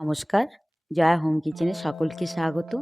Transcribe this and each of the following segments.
নমস্কার, জয়া হোম কিচেনে সকলকে স্বাগত।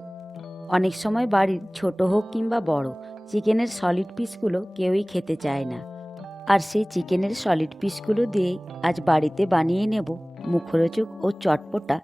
অনেক সময় বাড়ির ছোট হোক কিংবা বড়, চিকেনের সলিড পিসগুলো কেউই খেতে চায় না। আর সেই চিকেনের সলিড পিসগুলো দিয়ে আজ বাড়িতে বানিয়ে নেব মুখরোচক ও চটপটা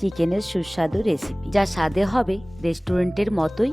চিকেনের সুস্বাদু রেসিপি যা স্বাদে হবে রেস্টুরেন্টের মতোই।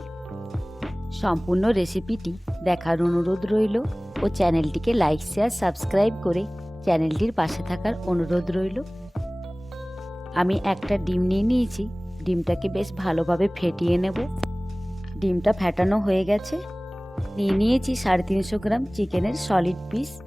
সম্পূর্ণ রেসিপিটি দেখার অনুরোধ রইল ও চ্যানেলটিকে লাইক শেয়ার সাবস্ক্রাইব করে চ্যানেলটির পাশে থাকার অনুরোধ রইল। আমি একটা ডিম নিয়ে নিয়েছি। ডিমটাকে বেশ ভালোভাবে ফেটিয়ে নেব। ডিমটা ফেটানো হয়ে গেছে। নিয়ে নিয়েছি সাড়ে তিনশো গ্রাম চিকেনের সলিড পিস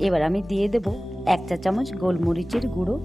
এবার আমি দিয়ে দেব এক চা চামচ গোলমরিচের গুঁড়ো।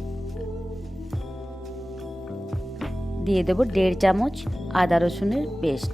দিয়ে দেব দেড় চামচ আদা রসুনের পেস্ট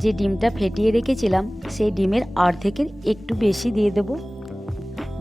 যে ডিমটা ফেটিয়ে রেখেছিলাম, সেই ডিমের অর্ধেকের একটু বেশি দিয়ে দেবো।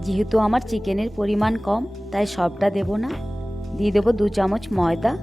যেহেতু আমার চিকেনের পরিমাণ কম, তাই সবটা দেব না। দিয়ে দেবো দু চামচ ময়দা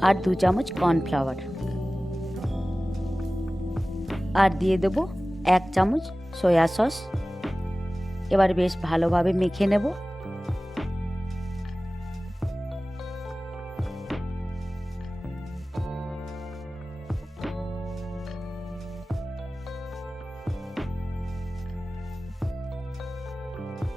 আর দু চামচ কর্নফ্লাওয়ার। আর দিয়ে দেব এক চামচ সয়া সস। এবার বেশ ভালোভাবে মেখে নেব।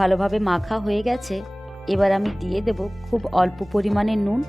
ভালোভাবে মাখা হয়ে গেছে, এবার আমি দিয়ে দেব খুব অল্প পরিমাণে নুন।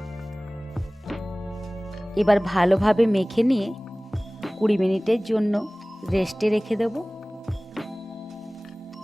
এবার ভালোভাবে মেখে নিয়ে কুড়ি মিনিটের জন্য রেস্টে রেখে দেব।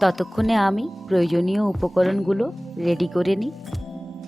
ততক্ষণে আমি প্রয়োজনীয় উপকরণগুলো রেডি করে নিই।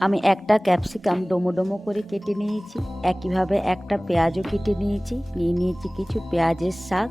আমি একটা ক্যাপসিকাম ডোমো ডোমো করে কেটে নিয়েছি, একইভাবে একটা পেঁয়াজও কেটে নিয়েছি, নিয়ে নিয়েছি কিছু পেঁয়াজের শাক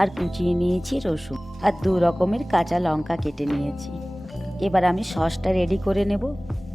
আর কুচিয়ে নিয়েছি রসুন। আর দু রকমের কাঁচা লঙ্কা কেটে নিয়েছি। এবার আমি সসটা রেডি করে নেব।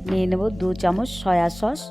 নিয়ে নেব দু চামচ সয়া সস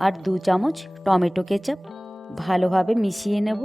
আর দু চামচ টমেটো কেচাপ ভালোভাবে মিশিয়ে নেব।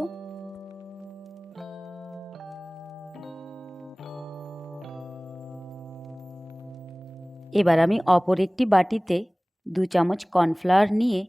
এবার আমি অপর একটি বাটিতে দু চামচ কর্নফ্লাওয়ার নিয়ে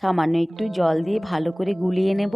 সামান্য একটু জল দিয়ে ভালো করে গুলিয়ে নেব।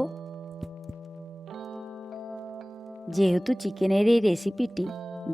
যেহেতু চিকেনের এই রেসিপিটি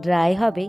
ড্রাই হবে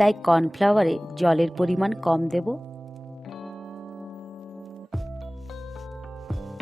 তাই কর্নফ্লাওয়ারে জলের পরিমাণ কম দেব।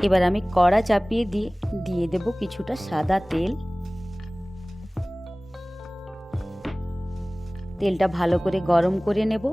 এবার আমি কড়া চাপিয়ে দিয়ে দিয়ে দেব কিছুটা সাদা তেল। তেলটা ভালো করে গরম করে নেব।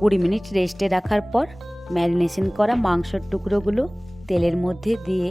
কুড়ি মিনিট রেস্টে রাখার পর ম্যারিনেশন করা মাংসর টুকরোগুলো তেলের মধ্যে দিয়ে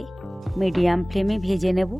মিডিয়াম ফ্লেমে ভেজে নেব।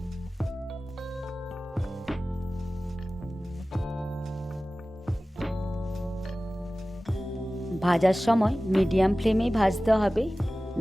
ভাজার সময় মিডিয়াম ফ্লেমেই ভাজতে হবে।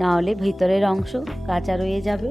না হলে ভিতরের অংশ কাঁচা রয়ে যাবে।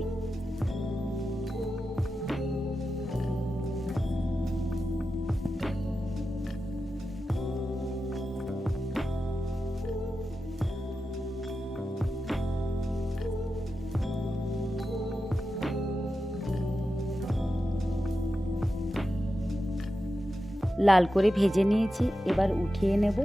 লাল করে ভেজে নিয়েছি। এবার উঠিয়ে নেব।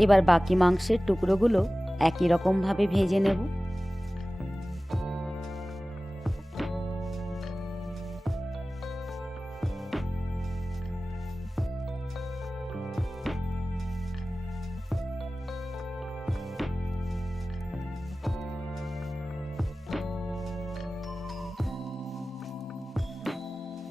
এবার বাকি মাংসের টুকরোগুলো একই রকমভাবে ভেজে নেব।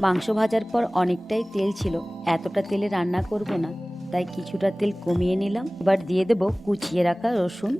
মাংস ভাজার পর অনেকটাই তেল ছিল। এতটা তেলে রান্না করব না, তাই কিছুটা তেল কমিয়ে নিলাম। এবার দিয়ে দেব কুচিয়ে রাখা রসুন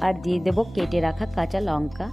আর দিয়ে দেব কেটে রাখা কাঁচা লঙ্কা।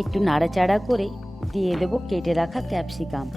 একটু নাড়াচাড়া করে দিয়ে দেব কেটে রাখা ক্যাপসিকাম।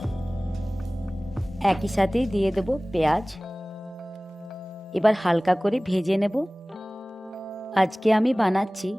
একই সাথেই দিয়ে দেব পেঁয়াজ। এবার হালকা করে ভেজে নেব। আজকে আমি বানাচ্ছি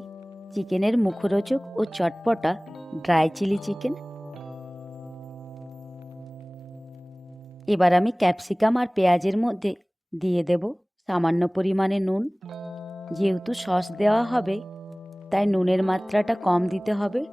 চিকেনের মুখরোচক ও চটপটা ড্রাই চিলি চিকেন। এবার আমি ক্যাপসিকাম আর পেঁয়াজের মধ্যে দিয়ে দেব সামান্য পরিমাণে নুন। যেহেতু সস দেওয়া হবে, তাই নুনের মাত্রাটা কম দিতে হবে।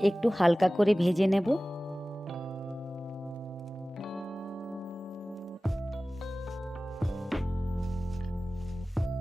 একটু হালকা করে ভেজে নেব।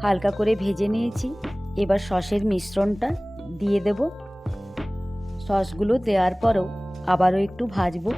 হালকা করে ভেজে নিয়েছি। এবার সসের মিশ্রণটা দিয়ে দেব। সসগুলো দেওয়ার পরেও আবারও একটু ভাজবো।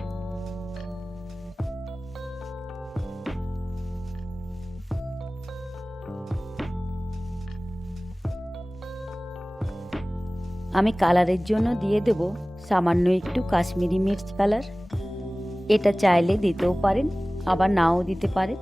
আমি কালারের জন্য দিয়ে দেব সামান্য একটু কাশ্মীরি মির্চ কালার। এটা চাইলে দিতেও পারেন, আবার নাও দিতে পারেন।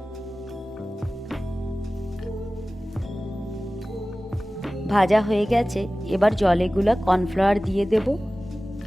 ভাজা হয়ে গেছে। এবার জলে গুলা কর্নফ্লাওয়ার দিয়ে দেব।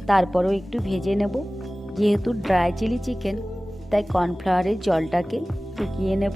তারপরও একটু ভেজে নেব। যেহেতু ড্রাই চিলি চিকেন তাই কর্নফ্লাওয়ারের জলটাকে টুকিয়ে নেব।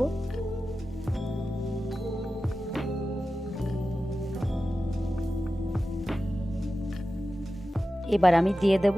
এবার আমি দিয়ে দেব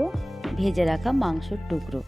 ভেজে রাখা মাংসর টুকরো।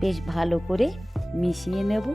বেশ ভালো করে মিশিয়ে নেব।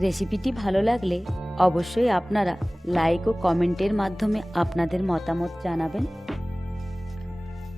রেসিপিটি ভালো লাগলে অবশ্যই আপনারা লাইক ও কমেন্টের মাধ্যমে আপনাদের মতামত জানাবেন।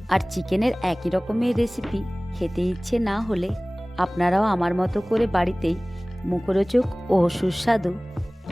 আর চিকেনের একই রকমের রেসিপি খেতে ইচ্ছে না হলে আপনারাও আমার মতো করে বাড়িতেই মুখরোচক ও সুস্বাদু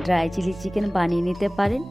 ড্রাই চিলি চিকেন বানিয়ে নিতে পারেন,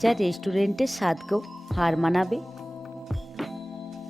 যা রেস্টুরেন্টের স্বাদকেও হার মানাবে।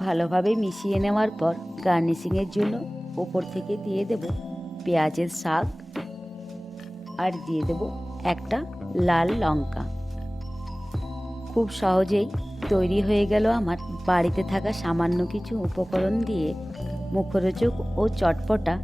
ভালোভাবে মিশিয়ে নেওয়ার পর গার্নিশিংয়ের জন্য ওপর থেকে দিয়ে দেব পেঁয়াজের শাক। আর দিয়ে দেব একটা লাল লঙ্কা। খুব সহজেই তৈরি হয়ে গেল আমার বাড়িতে থাকা সামান্য কিছু উপকরণ দিয়ে মুখরোচক ও চটপটা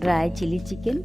ড্রাই চিলি চিকেন।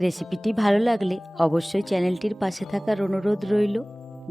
রেসিপিটি ভালো লাগলে অবশ্যই চ্যানেলটির পাশে থাকার অনুরোধ রইল।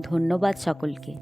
ধন্যবাদ সকলকে।